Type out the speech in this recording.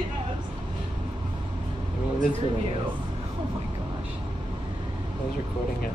yes, yes. I mean, it is really nice. Oh my gosh. I was recording it.